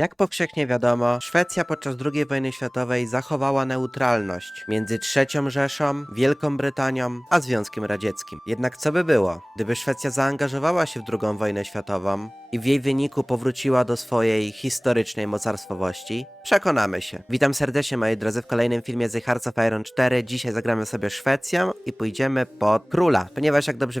Jak powszechnie wiadomo, Szwecja podczas II wojny światowej zachowała neutralność między III Rzeszą, Wielką Brytanią a Związkiem Radzieckim. Jednak co by było, gdyby Szwecja zaangażowała się w II wojnę światową i w jej wyniku powróciła do swojej historycznej mocarstwowości? Przekonamy się. Witam serdecznie moi drodzy w kolejnym filmie z Hearts of Iron 4. Dzisiaj zagramy sobie Szwecją i pójdziemy pod króla. Ponieważ jak dobrze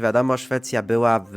wiadomo, Szwecja była w,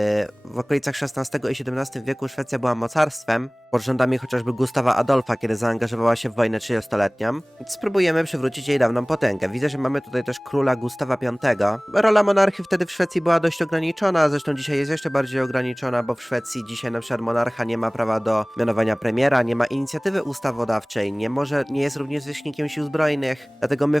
w okolicach XVI i XVII wieku Szwecja była mocarstwem pod rządami chociażby Gustawa Adolfa, kiedy zaangażowała się w wojnę 30-letnią. Spróbujemy przywrócić jej dawną potęgę. Widzę, że mamy tutaj też króla Gustawa V. Rola monarchy wtedy w Szwecji była dość ograniczona, zresztą dzisiaj jest jeszcze bardziej ograniczona, bo w Szwecji dzisiaj na przykład monarcha nie ma prawa do mianowania premiera, nie ma inicjatywy ustawodawczej, nie może, nie jest również zwierzchnikiem sił zbrojnych. Dlatego my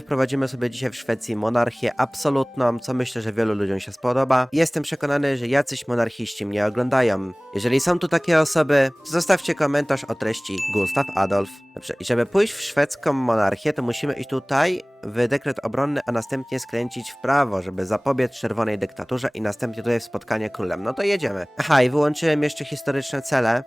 wprowadzimy sobie dzisiaj w Szwecji monarchię absolutną, co myślę, że wielu ludziom się spodoba. Jestem przekonany, że jacyś monarchiści mnie oglądają. Jeżeli są tu takie osoby, zostawcie komentarz o treści Gustaw Adolf. Dobrze, i żeby pójść w szwedzką monarchię, to musimy iść tutaj w dekret obronny, a następnie skręcić w prawo, żeby zapobiec czerwonej dyktaturze i następnie tutaj w spotkanie królem. No to jedziemy. Aha, i wyłączyłem jeszcze historyczne cele,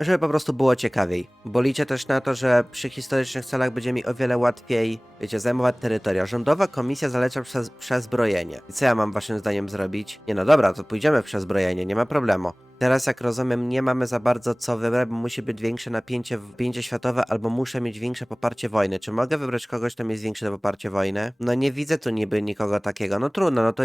żeby po prostu było ciekawiej. Bo liczę też na to, że przy historycznych celach będzie mi o wiele łatwiej, wiecie, zajmować terytoria. Rządowa komisja zaleca przez, przezbrojenie. I co ja mam waszym zdaniem zrobić? Nie no dobra, to pójdziemy w przezbrojenie, nie ma problemu. Teraz, jak rozumiem, nie mamy za bardzo co wybrać, bo musi być większe napięcie, napięcie światowe, albo muszę mieć większe poparcie wojny. Czy mogę wybrać kogoś, kto jest większe poparcie wojny? No nie widzę tu niby nikogo takiego. No trudno, no to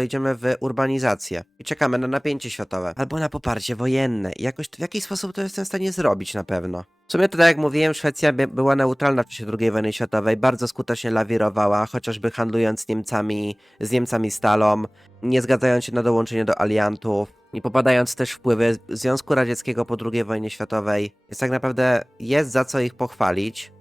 idziemy w urbanizację. I czekamy na napięcie światowe. Albo na poparcie wojenne. Jakoś w jakiś sposób to jestem w stanie zrobić na pewno. W sumie to tak jak mówiłem, Szwecja by- była neutralna w czasie II wojny światowej, bardzo skutecznie lawirowała, chociażby handlując Niemcami, z Niemcami stalą, nie zgadzając się na dołączenie do aliantów, nie popadając też wpływy Związku Radzieckiego po II wojnie światowej. Więc tak naprawdę jest za co ich pochwalić,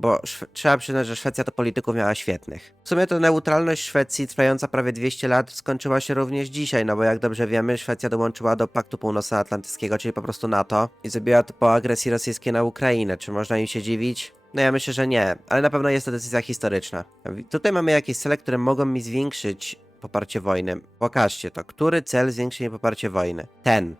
bo trzeba przyznać, że Szwecja to polityków miała świetnych. W sumie to neutralność Szwecji trwająca prawie 200 lat skończyła się również dzisiaj, no bo jak dobrze wiemy, Szwecja dołączyła do Paktu Północnoatlantyckiego, czyli po prostu NATO i zrobiła to po agresji rosyjskiej na Ukrainę. Czy można im się dziwić? No ja myślę, że nie, ale na pewno jest to decyzja historyczna. Tutaj mamy jakieś cele, które mogą mi zwiększyć poparcie wojny. Pokażcie to. Który cel zwiększy poparcie wojny? Ten.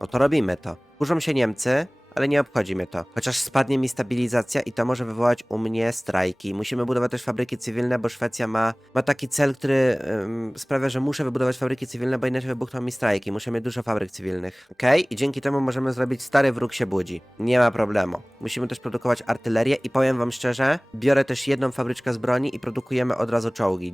No to robimy to. Kurzą się Niemcy, ale nie obchodzi mnie to. Chociaż spadnie mi stabilizacja i to może wywołać u mnie strajki. Musimy budować też fabryki cywilne, bo Szwecja ma, ma taki cel, który ym, sprawia, że muszę wybudować fabryki cywilne, bo inaczej wybuchną mi strajki. Muszę mieć dużo fabryk cywilnych. Okej? I dzięki temu możemy zrobić stary wróg się budzi. Nie ma problemu. Musimy też produkować artylerię i powiem wam szczerze, biorę też jedną fabryczkę z broni i produkujemy od razu czołgi.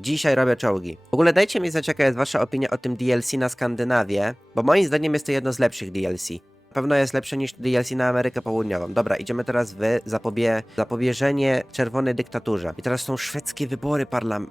Dzisiaj robię czołgi. W ogóle dajcie mi znać, jaka jest wasza opinia o tym DLC na Skandynawię, bo moim zdaniem jest to jedno z lepszych DLC. Pewno jest lepsze niż DLC na Amerykę Południową. Dobra, idziemy teraz w zapobie... zapobieżenie czerwonej dyktaturze. I teraz są szwedzkie wybory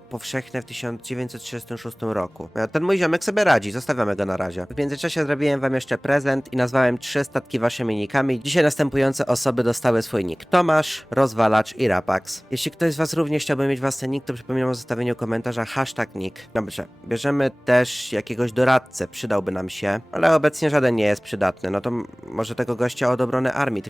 powszechne w 1936 roku. E, Ten mój ziomek sobie radzi, zostawiamy go na razie. W międzyczasie zrobiłem wam jeszcze prezent i nazwałem trzy statki waszymi nikami. Dzisiaj następujące osoby dostały swój nick. Tomasz, Rozwalacz i Rapax. Jeśli ktoś z was również chciałby mieć własny nick, to przypominam o zostawieniu komentarza hashtag nick. Dobrze, bierzemy też jakiegoś doradcę, przydałby nam się, ale obecnie żaden nie jest przydatny. No to może tego gościa od obrony armii. Ty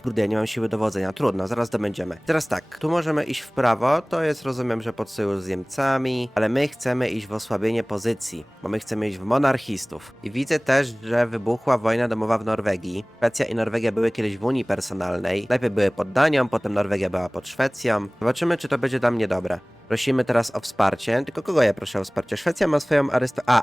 kurde, ja nie mam siły dowodzenia. Trudno, zaraz dobędziemy. Teraz tak, tu możemy iść w prawo, to jest rozumiem, że pod sojusz z Niemcami, ale my chcemy iść w osłabienie pozycji, bo my chcemy iść w monarchistów. I widzę też, że wybuchła wojna domowa w Norwegii. Szwecja i Norwegia były kiedyś w Unii Personalnej. Najpierw były pod Danią, potem Norwegia była pod Szwecją. Zobaczymy, czy to będzie dla mnie dobre. Prosimy teraz o wsparcie. Tylko kogo ja proszę o wsparcie? Szwecja ma swoją arysto... A,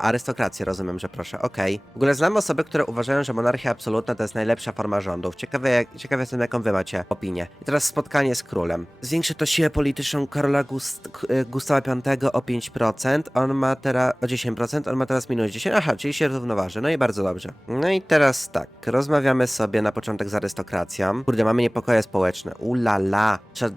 arystokrację rozumiem, że proszę. Okej. W ogóle znam osoby, które uważają, że monarchia absolutna to jest najlepsza forma rządów. Ciekawe, jak... Ciekawe jestem, jaką wy macie opinię. I teraz spotkanie z królem. Zwiększy to siłę polityczną Karola Gust... Y, Gustawa V o 5%. On ma teraz... o 10%. On ma teraz minus 10. Aha, czyli się równoważy. No i bardzo dobrze. No i teraz tak. Rozmawiamy sobie na początek z arystokracją. Kurde, mamy niepokoje społeczne. Ulala. Trzeba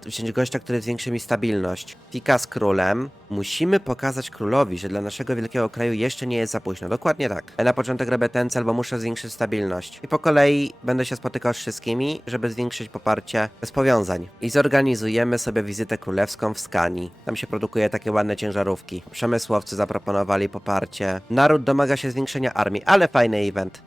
wziąć gościa, który zwiększy mi stabilność. Fika z królem. Musimy pokazać królowi, że dla naszego wielkiego kraju jeszcze nie jest za późno. Dokładnie tak. Ja na początek robię ten cel, bo muszę zwiększyć stabilność. I po kolei będę się spotykał z wszystkimi, żeby zwiększyć poparcie bez powiązań. I zorganizujemy sobie wizytę królewską w Skanii. Tam się produkuje takie ładne ciężarówki. Przemysłowcy zaproponowali poparcie. Naród domaga się zwiększenia armii, ale fajny event.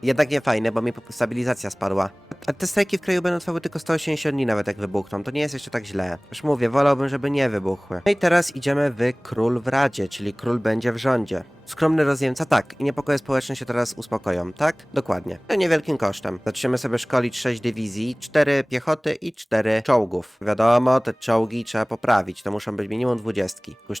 Jednak nie fajne, bo mi stabilizacja spadła. A te strajki w kraju będą trwały tylko 180 dni nawet jak wybuchną. To nie jest jeszcze tak źle. Już mówię, wolałbym, żeby nie wybuchły. No i teraz idziemy w król w radzie, czyli król będzie w rządzie. Skromny rozjemca, tak. I niepokoje społeczne się teraz uspokoją, tak? Dokładnie. To niewielkim kosztem. Zaczniemy sobie szkolić 6 dywizji, 4 piechoty i 4 czołgów. Wiadomo, te czołgi trzeba poprawić. To muszą być minimum 20. Już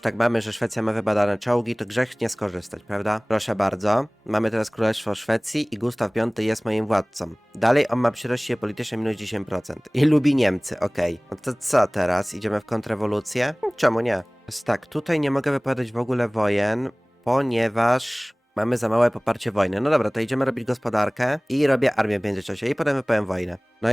tak mamy, że Szwecja ma wybadane czołgi, to grzech nie skorzystać, prawda? Proszę bardzo. Mamy teraz Królestwo Szwecji i Gustaw V jest moim władcą. Dalej on ma przyroście polityczne minus 10%. I lubi Niemcy, okej. No to co teraz? Idziemy w kontrrewolucję? Czemu nie? Tak, tutaj nie mogę wypowiadać w ogóle wojen, ponieważ mamy za małe poparcie wojny. No dobra, to idziemy robić gospodarkę i robię armię w międzyczasie i potem wypowiem wojnę. No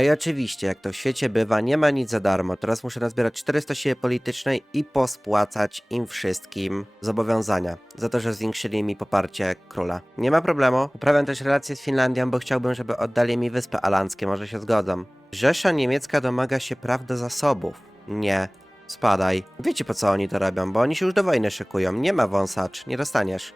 i oczywiście, jak to w świecie bywa, nie ma nic za darmo. Teraz muszę nazbierać 400 siły politycznej i pospłacać im wszystkim zobowiązania za to, że zwiększyli mi poparcie króla. Nie ma problemu. Poprawiam też relacje z Finlandią, bo chciałbym, żeby oddali mi Wyspy Alandzkie, może się zgodzą. Rzesza niemiecka domaga się praw do zasobów. Nie. Spadaj. Wiecie po co oni to robią, bo oni się już do wojny szykują. Nie ma wąsacz, nie dostaniesz.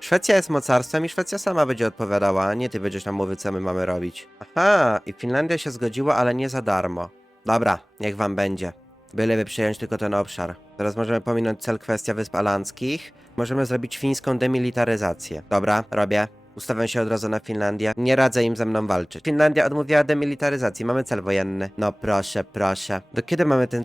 Szwecja jest mocarstwem i Szwecja sama będzie odpowiadała, a nie ty będziesz nam mówić, co my mamy robić. Aha, i Finlandia się zgodziła, ale nie za darmo. Dobra, niech wam będzie. Byleby przyjąć tylko ten obszar. Teraz możemy pominąć cel kwestia Wysp Alandzkich. Możemy zrobić fińską demilitaryzację. Dobra, robię. Ustawiam się od razu na Finlandię. Nie radzę im ze mną walczyć. Finlandia odmówiła demilitaryzacji. Mamy cel wojenny. No proszę, proszę. Do kiedy mamy ten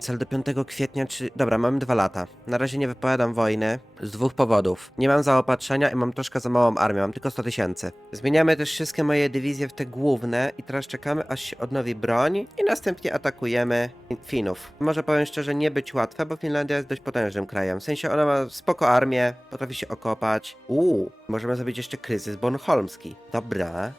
cel? Do 5 kwietnia czy... Dobra, mamy dwa lata. Na razie nie wypowiadam wojny. Z dwóch powodów. Nie mam zaopatrzenia i mam troszkę za małą armię. Mam tylko 100 tysięcy. Zmieniamy też wszystkie moje dywizje w te główne i teraz czekamy aż się odnowi broń i następnie atakujemy Fin- Finów. Może powiem szczerze, nie być łatwe, bo Finlandia jest dość potężnym krajem. W sensie ona ma spoko armię, potrafi się okopać. Uuu, możemy zrobić jeszcze kryzys bornholmski. Dobra,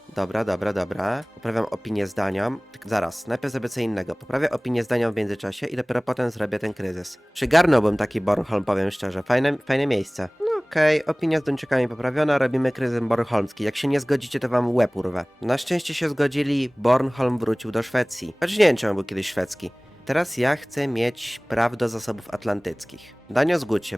dobra, dobra, dobra. Poprawiam opinię zdaniom. Tak, zaraz, najpierw zrobię co innego. Poprawię opinię zdaniom w międzyczasie i dopiero potem zrobię ten kryzys. Przygarnąłbym taki Bornholm, powiem szczerze. Fajne, fajne miejsce. No okej, opinia z Duńczykami poprawiona, robimy kryzys bornholmski. Jak się nie zgodzicie, to wam łeb urwę. Na szczęście się zgodzili, Bornholm wrócił do Szwecji. Choć nie wiem, czy on był kiedyś szwedzki. Teraz ja chcę mieć praw do zasobów atlantyckich. Danio, zgódź się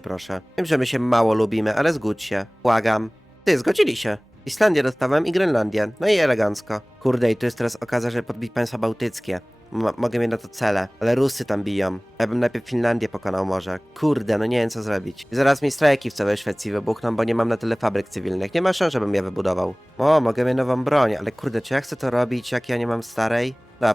proszę. Wiem, że my się mało lubimy, ale zgódź się. Błagam. Ty, zgodzili się. Islandię dostałem i Grenlandię. No i elegancko. Kurde, i tu jest teraz okazja, żeby podbić państwa bałtyckie. M- mogę mieć na to cele, ale Rusy tam biją. Ja bym najpierw Finlandię pokonał może. Kurde, no nie wiem co zrobić. I zaraz mi strajki w całej Szwecji wybuchną, bo nie mam na tyle fabryk cywilnych. Nie ma szans, żebym je wybudował. O, mogę mieć nową broń, ale kurde, czy ja chcę to robić, jak ja nie mam starej? No,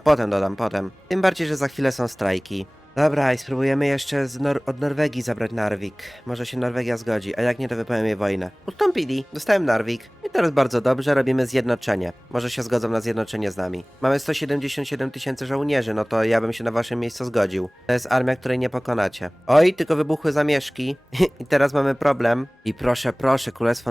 potem dodam, potem. Tym bardziej, że za chwilę są strajki. Dobra, i spróbujemy jeszcze z Nor- od Norwegii zabrać Narvik. Może się Norwegia zgodzi, a jak nie, to wypowiem jej wojnę. Ustąpili, dostałem Narvik. I teraz bardzo dobrze, robimy zjednoczenie. Może się zgodzą na zjednoczenie z nami. Mamy 177 tysięcy żołnierzy, no to ja bym się na waszym miejscu zgodził. To jest armia, której nie pokonacie. Oj, tylko wybuchły zamieszki. I teraz mamy problem. I proszę, proszę, Królestwo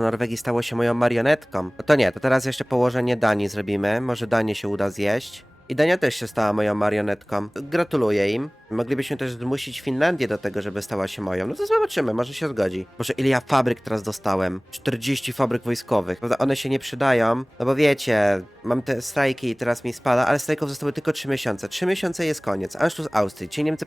Norwegii stało się moją marionetką. No to nie, to teraz jeszcze położenie Danii zrobimy. Może Danię się uda zjeść. I Dania też się stała moją marionetką. Gratuluję im. Moglibyśmy też zmusić Finlandię do tego, żeby stała się moją. No to zobaczymy, może się zgodzi. Boże, ile ja fabryk teraz dostałem? 40 fabryk wojskowych. Prawda, one się nie przydają, no bo wiecie, mam te strajki i teraz mi spada, ale strajków zostały tylko 3 miesiące. 3 miesiące jest koniec. Anschluss Austrii, ci Niemcy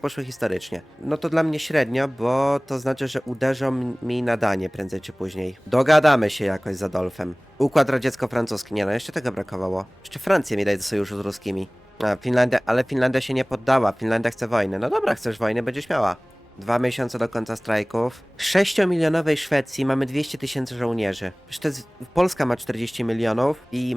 poszły historycznie. No to dla mnie średnio, bo to znaczy, że uderzą mi na Danię prędzej czy później. Dogadamy się jakoś z Adolfem. Układ radziecko-francuski, nie no, jeszcze tego brakowało. Jeszcze Francję mi daj do sojuszu z ruskimi. A, Finlandia, ale Finlandia się nie poddała. Finlandia chce wojny. No dobra, chcesz wojny, będziesz miała. Dwa miesiące do końca strajków. W 6-milionowej Szwecji mamy 200 tysięcy żołnierzy. Przecież Polska ma 40 milionów i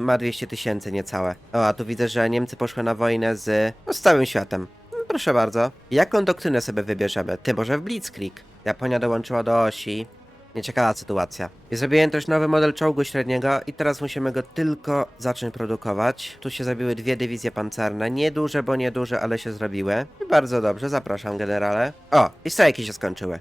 ma 200 tysięcy niecałe. O, a tu widzę, że Niemcy poszły na wojnę z, no, z całym światem. No, proszę bardzo. Jaką doktrynę sobie wybierzemy? Ty, może w Blitzkrieg? Japonia dołączyła do osi. Nieciekawa sytuacja. I zrobiłem też nowy model czołgu średniego i teraz musimy go tylko zacząć produkować. Tu się zrobiły dwie dywizje pancerne. Nieduże, bo nieduże, ale się zrobiły. I bardzo dobrze, zapraszam generale. O, i strajki się skończyły.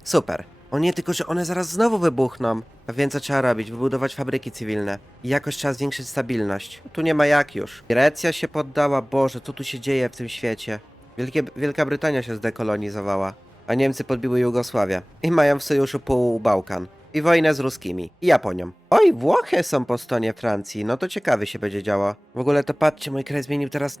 Super. O nie, tylko że one zaraz znowu wybuchną. A więc co trzeba robić? Wybudować fabryki cywilne. I jakoś trzeba zwiększyć stabilność. Tu nie ma jak już. Grecja się poddała. Boże, co tu się dzieje w tym świecie? Wielkie, Wielka Brytania się zdekolonizowała a Niemcy podbiły Jugosławię i mają w sojuszu pół Bałkan. I wojnę z ruskimi. I Japonią. Oj, Włochy są po stronie Francji. No to ciekawie się będzie działo. W ogóle to patrzcie, mój kraj zmienił teraz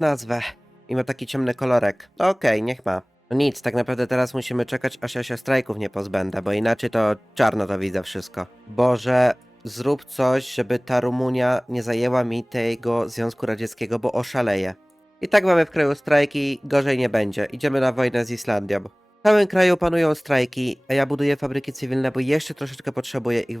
nazwę. I ma taki ciemny kolorek. Okej, niech ma. No nic, tak naprawdę teraz musimy czekać, aż ja się strajków nie pozbędę, bo inaczej to czarno to widzę wszystko. Boże, zrób coś, żeby ta Rumunia nie zajęła mi tego Związku Radzieckiego, bo oszaleje. I tak mamy w kraju strajki, gorzej nie będzie. Idziemy na wojnę z Islandią. Całym kraju panują strajki, a ja buduję fabryki cywilne, bo jeszcze troszeczkę potrzebuję ich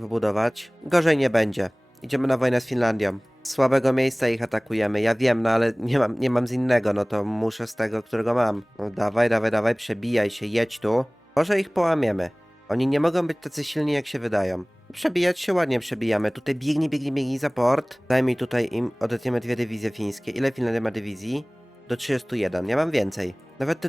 wybudować. Gorzej nie będzie. Idziemy na wojnę z Finlandią. Z słabego miejsca ich atakujemy, ja wiem, no ale nie mam, nie mam z innego, no to muszę z tego, którego mam. No dawaj, dawaj, dawaj, przebijaj się, jedź tu. Może ich połamiemy. Oni nie mogą być tacy silni, jak się wydają. Przebijać się ładnie przebijamy. Tutaj biegnij, biegnij, biegnij za port. Daj mi tutaj im, odetniemy dwie dywizje fińskie. Ile Finlandia ma dywizji? Do 31. Ja mam więcej. Nawet te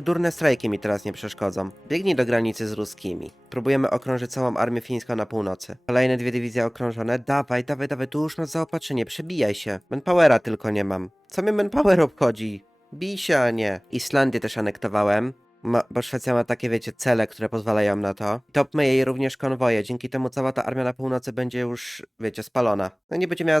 durne strajki mi teraz nie przeszkodzą. Biegnij do granicy z ruskimi. Próbujemy okrążyć całą armię fińską na północy. Kolejne dwie dywizje okrążone. Dawaj, dawaj, dawaj, tu już nas zaopatrzenie. Przebijaj się. Manpowera tylko nie mam. Co mnie manpower obchodzi? Bij się, a nie. Islandię też anektowałem. Ma, bo Szwecja ma takie, wiecie, cele, które pozwalają na to. Topmy jej również konwoje. Dzięki temu cała ta armia na północy będzie już, wiecie, spalona. No nie będzie miała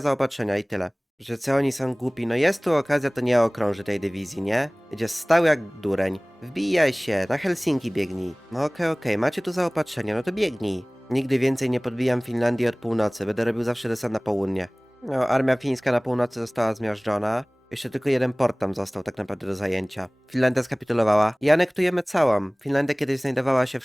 zaopatrzenia i tyle. Że co oni są głupi. No jest tu okazja, to nie okrąży tej dywizji, nie? Będzie stał jak dureń. Wbijaj się, na Helsinki biegnij. No okej, okej, macie tu zaopatrzenie, no to biegnij. Nigdy więcej nie podbijam Finlandii od północy, będę robił zawsze desant na południe. No, armia fińska na północy została zmiażdżona. Jeszcze tylko jeden port tam został tak naprawdę do zajęcia. Finlandia skapitulowała i anektujemy całą. Finlandia kiedyś znajdowała się w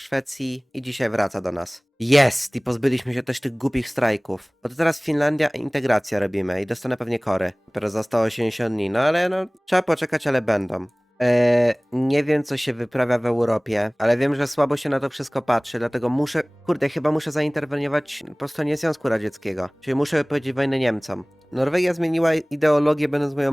Szwecji i dzisiaj wraca do nas. Jest! I pozbyliśmy się też tych głupich strajków. Bo to teraz Finlandia integracja robimy i dostanę pewnie kory. Dopiero zostało 80 dni, no ale no trzeba poczekać, ale będą. Eee, nie wiem, co się wyprawia w Europie, ale wiem, że słabo się na to wszystko patrzy, dlatego muszę, kurde, chyba muszę zainterweniować po stronie Związku Radzieckiego. Czyli muszę wypowiedzieć wojnę Niemcom. Norwegia zmieniła ideologię, będąc moją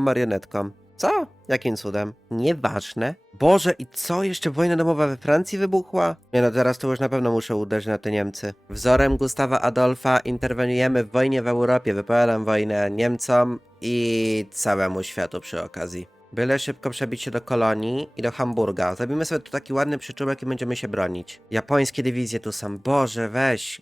marionetką. Co? Jakim cudem? Nieważne. Boże, i co? Jeszcze wojna domowa we Francji wybuchła? Nie no, teraz to już na pewno muszę uderzyć na te Niemcy. Wzorem Gustawa Adolfa interweniujemy w wojnie w Europie. Wypowiadam wojnę Niemcom i całemu światu przy okazji. Byle szybko przebić się do Kolonii i do Hamburga. Zrobimy sobie tu taki ładny przyczółek i będziemy się bronić. Japońskie dywizje tu są. Boże, weź,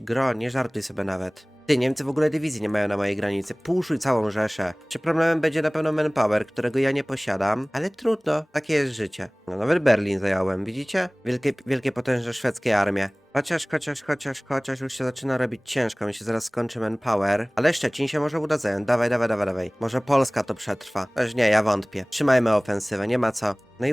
gro, nie żartuj sobie nawet. Ty, Niemcy w ogóle dywizji nie mają na mojej granicy. Puszuj całą Rzeszę. Czy problemem będzie na pewno manpower, którego ja nie posiadam? Ale trudno, takie jest życie. No, nawet Berlin zająłem, widzicie? Wielkie, wielkie potężne szwedzkie armie. Chociaż, chociaż, chociaż, chociaż już się zaczyna robić ciężko, mi się zaraz skończy manpower. Ale Szczecin się może uda zająć. Dawaj, dawaj, dawaj, dawaj. Może Polska to przetrwa. Też nie, ja wątpię. Trzymajmy ofensywę, nie ma co. No i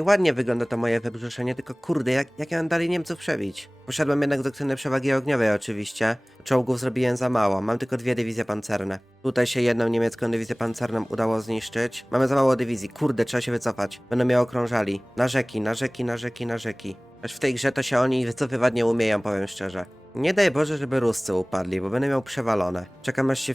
ładnie wygląda to moje wybrzuszenie, tylko kurde, jak, jak ja mam dalej Niemców przebić? Poszedłem jednak doktrynę przewagi ogniowej oczywiście. Czołgów zrobiłem za mało, mam tylko dwie dywizje pancerne. Tutaj się jedną niemiecką dywizję pancerną udało zniszczyć. Mamy za mało dywizji, kurde, trzeba się wycofać. Będą mnie okrążali. Na rzeki, na rzeki, na rzeki, na rzeki. Aż w tej grze to się oni wycofywać nie umieją, powiem szczerze. Nie daj Boże, żeby Ruscy upadli, bo będę miał przewalone. Czekam aż się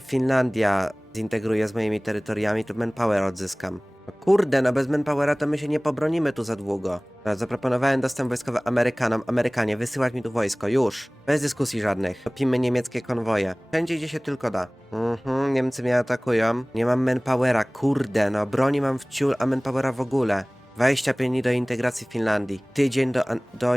Finlandia zintegruje z moimi terytoriami, to manpower odzyskam. No kurde, no bez manpowera to my się nie pobronimy tu za długo. Teraz zaproponowałem dostęp wojskowy Amerykanom. Amerykanie, wysyłać mi tu wojsko, już. Bez dyskusji żadnych. Topimy niemieckie konwoje. Wszędzie, gdzie się tylko da. Mhm, Niemcy mnie atakują. Nie mam manpowera, kurde, no broni mam w ciul, a manpowera w ogóle. 25 dni do integracji Finlandii. Tydzień do, do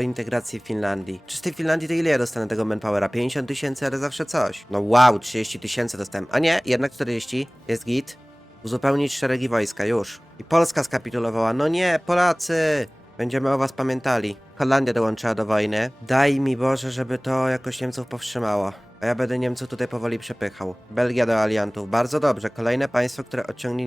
integracji Finlandii. Czy z tej Finlandii to ile ja dostanę tego manpowera? 50 tysięcy, ale zawsze coś. No wow, 30 tysięcy dostałem. A nie, jednak 40. Jest git. Uzupełnić szeregi wojska, już. I Polska skapitulowała. No nie, Polacy! Będziemy o was pamiętali. Holandia dołączyła do wojny. Daj mi Boże, żeby to jakoś Niemców powstrzymało. A ja będę Niemców tutaj powoli przepychał. Belgia do aliantów. Bardzo dobrze. Kolejne państwo, które odciągnie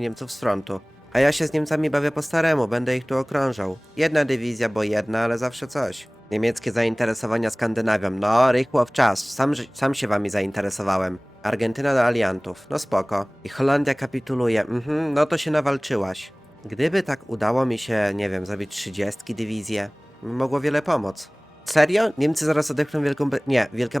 Niemców z frontu. A ja się z Niemcami bawię po staremu, będę ich tu okrążał. Jedna dywizja, bo jedna, ale zawsze coś. Niemieckie zainteresowania Skandynawią. No, rychło w czas. Sam, sam się wami zainteresowałem. Argentyna do aliantów. No spoko. I Holandia kapituluje. Mhm, no to się nawalczyłaś. Gdyby tak udało mi się, nie wiem, zrobić 30 dywizję, mogło wiele pomóc. Serio? Niemcy zaraz odepchną Wielką Bry- Nie, Wielka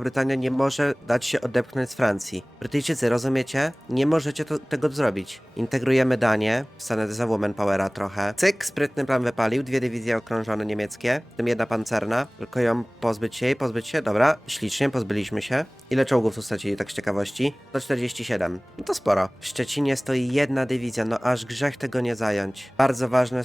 Brytania nie może dać się odepchnąć z Francji. Brytyjczycy, rozumiecie? Nie możecie to, tego zrobić. Integrujemy Danię, wstanę za Womanpowera trochę. Cyk, sprytny plan wypalił, dwie dywizje okrążone niemieckie, w tym jedna pancerna. Tylko ją pozbyć się jej, pozbyć się, dobra, ślicznie, pozbyliśmy się. Ile czołgów tu stracili, tak z ciekawości? 147. No to sporo. W Szczecinie stoi jedna dywizja, no aż grzech tego nie zająć. Bardzo ważne,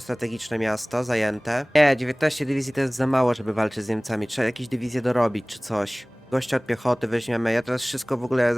strategiczne miasto, zajęte. Nie, 19 dywizji to jest za mało, żeby walczyć z Niemcami. Trzeba jakieś dywizje dorobić, czy coś. Gościa od piechoty weźmiemy. Ja teraz wszystko w ogóle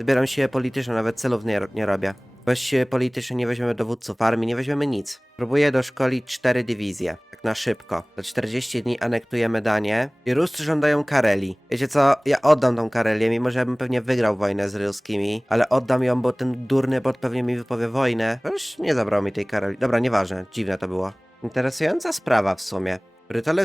zbieram siłę polityczną, nawet celów nie, nie robię. Bez siły politycznej nie weźmiemy dowódców armii, nie weźmiemy nic. Próbuję doszkolić cztery dywizje. Tak na szybko. Za 40 dni anektujemy Danię. I Ruscy żądają Kareli. Wiecie co? Ja oddam tą Karelię, mimo że ja bym pewnie wygrał wojnę z ruskimi. Ale oddam ją, bo ten durny bot pewnie mi wypowie wojnę. Już nie zabrał mi tej Kareli. Dobra, nieważne. Dziwne to było. Interesująca sprawa w sumie. Brytole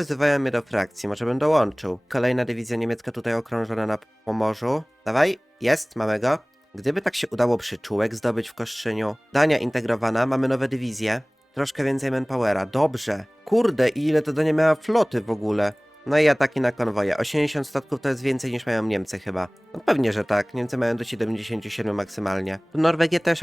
wzywają mnie do frakcji, może bym dołączył. Kolejna dywizja niemiecka tutaj okrążona na Pomorzu. Dawaj, jest, mamy go. Gdyby tak się udało przyczółek zdobyć w Koszczyniu. Dania integrowana, mamy nowe dywizje. Troszkę więcej manpowera, dobrze. Kurde, i ile to do nie miała floty w ogóle. No i ataki na konwoje. 80 statków to jest więcej niż mają Niemcy chyba. No pewnie, że tak. Niemcy mają do 77 maksymalnie. Norwegię też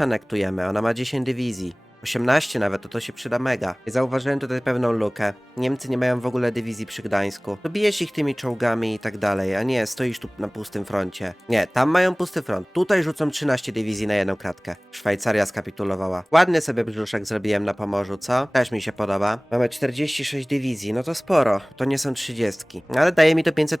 anektujemy. Ona ma 10 dywizji. 18 nawet, to to się przyda mega. Zauważyłem tutaj pewną lukę. Niemcy nie mają w ogóle dywizji przy Gdańsku. To bijesz ich tymi czołgami i tak dalej, a nie, stoisz tu na pustym froncie. Nie, tam mają pusty front. Tutaj rzucą 13 dywizji na jedną kratkę. Szwajcaria skapitulowała. Ładny sobie brzuszek zrobiłem na Pomorzu, co? Też mi się podoba. Mamy 46 dywizji, no to sporo. To nie są 30. Ale daje mi to 500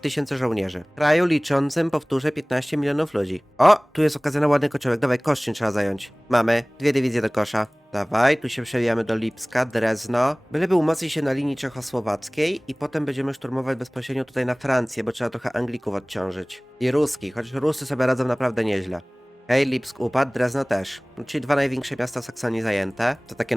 tysięcy żołnierzy. Kraju liczącym, powtórzę, 15 milionów ludzi. O, tu jest okazja na ładny kociołek. Dawaj, Koszczyn trzeba zająć. Mamy dwie dywizje do kosza. Dawaj, tu się przewijamy do Lipska, Drezno. Byleby umocnić się na linii czechosłowackiej i potem będziemy szturmować bezpośrednio tutaj na Francję, bo trzeba trochę Anglików odciążyć. I Ruskich, choć Rusy sobie radzą naprawdę nieźle. Hej, Lipsk upadł, Drezno też. Czyli dwa największe miasta Saksonii zajęte. To takie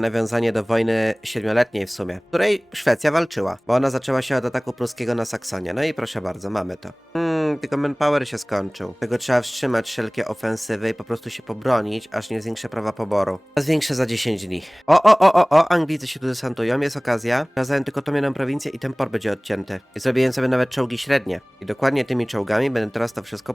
nawiązanie do wojny siedmioletniej w sumie, w której Szwecja walczyła, bo ona zaczęła się od ataku pruskiego na Saksonię. No i proszę bardzo, mamy to. Hmm, tylko manpower się skończył. Tego trzeba wstrzymać wszelkie ofensywy i po prostu się pobronić, aż nie zwiększę prawa poboru. A zwiększę za 10 dni. O, o, o, o, o, Anglicy się tu desantują, jest okazja. Razem tylko tą jedną prowincję i ten port będzie odcięty. I zrobiłem sobie nawet czołgi średnie. I dokładnie tymi czołgami będę teraz to wszystko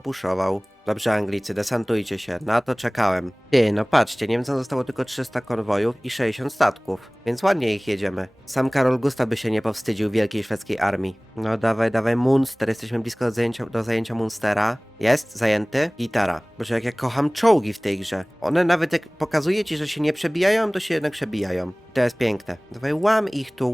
puszował. Dobrze, Anglicy, desantujcie się. Na to czekałem. Ty, no patrzcie, Niemcom zostało tylko 300 konwojów i 60 statków. Więc ładnie ich jedziemy. Sam Karol Gustaw by się nie powstydził wielkiej szwedzkiej armii. No dawaj, dawaj, Munster. Jesteśmy blisko do zajęcia, do zajęcia Munstera. Jest, zajęty. Gitara. Boże, jak ja kocham czołgi w tej grze. One nawet jak pokazuje ci, że się nie przebijają, to się jednak przebijają. To jest piękne. Dawaj, łam ich tu,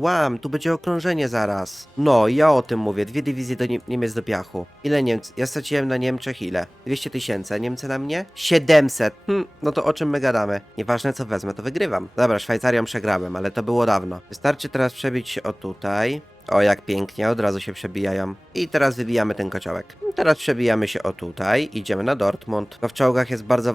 łam. Tu będzie okrążenie zaraz. No, ja o tym mówię. Dwie dywizje do Nie- Niemiec do piachu. Ile Niemcy? Ja straciłem na Niemczech ile? 200 tysięcy, Niemcy na mnie? 700. Hm, no to o czym my gadamy? Nieważne co wezmę, to wygrywam. Dobra, Szwajcarią przegrałem, ale to było dawno. Wystarczy teraz przebić się o tutaj. O, jak pięknie, od razu się przebijają. I teraz wybijamy ten kociołek. Teraz przebijamy się o tutaj, idziemy na Dortmund. Bo w czołgach jest bardzo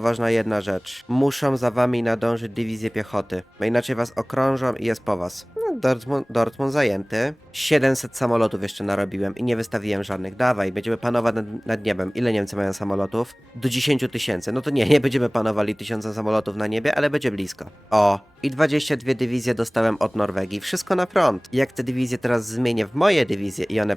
ważna jedna rzecz. Muszą za wami nadążyć dywizje piechoty, bo inaczej was okrążą i jest po was. No, Dortmund, Dortmund zajęty. 700 samolotów jeszcze narobiłem i nie wystawiłem żadnych. Dawaj, będziemy panować nad, nad niebem. Ile Niemcy mają samolotów? Do 10 tysięcy. No to nie, nie będziemy panowali tysiąca samolotów na niebie, ale będzie blisko. O, i 22 dywizje dostałem od Norwegii. Wszystko na front. Jak te dywizje teraz zmienię w moje dywizje i one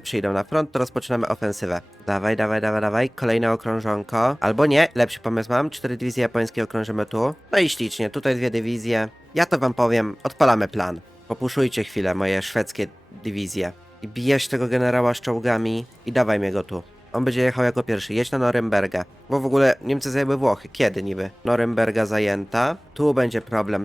przyjdą na front, to rozpoczynamy ofensywę. Dawaj, dawaj, dawaj, dawaj. Kolejne okrążonko. Albo nie, lepszy pomysł mam. Cztery dywizje japońskie okrążymy tu. No i ślicznie, tutaj dwie dywizje. Ja to wam powiem, odpalamy plan. Popuszujcie chwilę moje szwedzkie dywizje. I bierz tego generała z czołgami i dawaj mnie go tu. On będzie jechał jako pierwszy. Jedź na Norymberga. Bo w ogóle Niemcy zajęły Włochy. Kiedy niby? Norymberga zajęta. Tu będzie problem.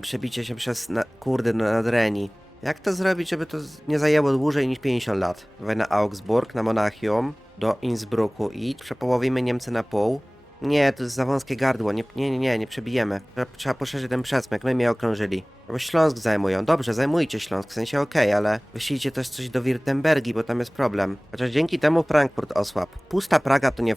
Przebicie się przez, na, kurde, no, nad Reni. Jak to zrobić, żeby to nie zajęło dłużej niż 50 lat? Dawaj na Augsburg, na Monachium, do Innsbrucku idź. Przepołowimy Niemcy na pół. Nie, to jest za wąskie gardło. Nie, nie, nie, nie, przebijemy. Trzeba, poszerzyć ten przesmyk. My mnie okrążyli. Bo Śląsk zajmują. Dobrze, zajmujcie Śląsk, w sensie okej, ale wyślijcie też coś do Wirtembergi, bo tam jest problem. Chociaż dzięki temu Frankfurt osłab. Pusta Praga tu nie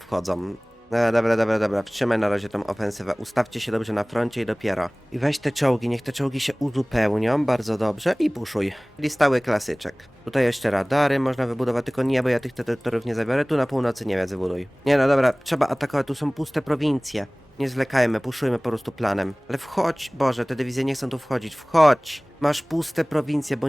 wchodzą. No, dobra, dobra, dobra, wstrzymaj na razie tą ofensywę. Ustawcie się dobrze na froncie i dopiero. I weź te czołgi, niech te czołgi się uzupełnią bardzo dobrze i puszuj. Czyli stały klasyczek. Tutaj jeszcze radary można wybudować, tylko nie, bo ja tych terytoriów nie zabiorę. Tu na północy Niemiec wybuduj. Nie no dobra, trzeba atakować, tu są puste prowincje. Nie zwlekajmy, puszujmy po prostu planem. Ale wchodź, Boże, te dywizje nie chcą tu wchodzić, wchodź! Masz puste prowincje, bo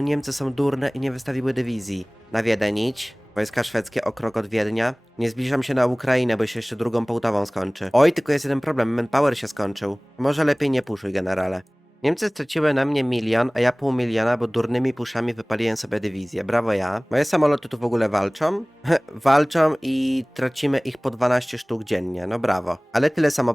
Niemcy są durne i nie wystawiły dywizji. Na Wiedeń idź. Wojska szwedzkie o krok od Wiednia. Nie zbliżam się na Ukrainę, bo się jeszcze drugą Połtawą skończy. Oj, tylko jest jeden problem, manpower się skończył. Może lepiej nie puszuj, generale. Niemcy straciły na mnie milion, a ja pół miliona, bo durnymi puszami wypaliłem sobie dywizję. Brawo ja. Moje samoloty tu w ogóle walczą? walczą i tracimy ich po 12 sztuk dziennie. No brawo. Ale tyle samo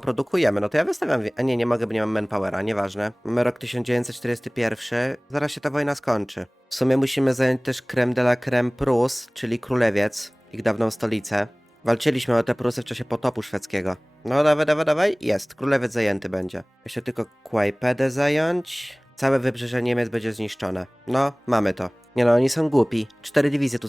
produkujemy. No to ja wystawiam... wi- A nie, nie mogę, bo nie mam manpowera. Nieważne. Mamy rok 1941. Zaraz się ta wojna skończy. W sumie musimy zająć też creme de la creme Prus, czyli Królewiec, ich dawną stolicę. Walczyliśmy o te Prusy w czasie potopu szwedzkiego. No dawaj, dawaj, dawaj. Jest. Królewiec zajęty będzie. Jeszcze tylko Kłajpedę zająć. Całe wybrzeże Niemiec będzie zniszczone. No, mamy to. Nie no, oni są głupi. Cztery dywizje tu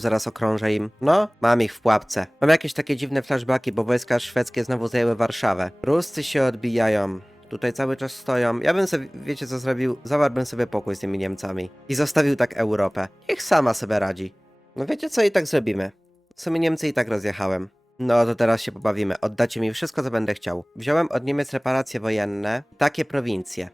zaraz okrążę im. No, mam ich w pułapce. Mam jakieś takie dziwne flashbacki, bo wojska szwedzkie znowu zajęły Warszawę. Ruscy się odbijają. Tutaj cały czas stoją. Ja bym sobie, wiecie co zrobił? Zawarłbym sobie pokój z tymi Niemcami. I zostawił tak Europę. Niech sama sobie radzi. No wiecie co, i tak zrobimy. W sumie Niemcy i tak rozjechałem. No to teraz się pobawimy. Oddacie mi wszystko, co będę chciał. Wziąłem od Niemiec reparacje wojenne, takie prowincje.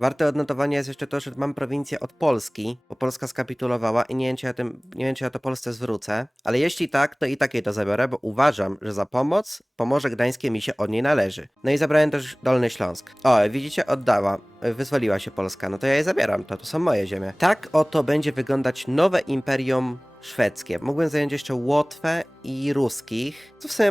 Warte odnotowania jest jeszcze to, że mam prowincję od Polski, bo Polska skapitulowała i nie wiem, czy ja, tym, nie wiem, czy ja to Polsce zwrócę. Ale jeśli tak, to i tak jej to zabiorę, bo uważam, że za pomoc Pomorze Gdańskie mi się od niej należy. No i zabrałem też Dolny Śląsk. O, widzicie, oddała. Wyzwoliła się Polska. No to ja je zabieram, to, to są moje ziemie. Tak oto będzie wyglądać nowe imperium szwedzkie. Mógłbym zająć jeszcze Łotwę i ruskich, co w sumie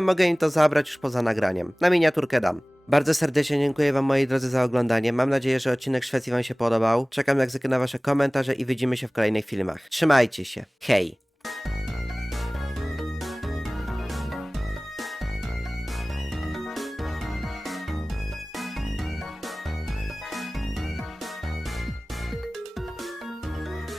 mogę im to zabrać już poza nagraniem. Na miniaturkę dam. Bardzo serdecznie dziękuję Wam moi drodzy za oglądanie. Mam nadzieję, że odcinek Szwecji Wam się podobał. Czekam jak zwykle na Wasze komentarze i widzimy się w kolejnych filmach. Trzymajcie się. Hej!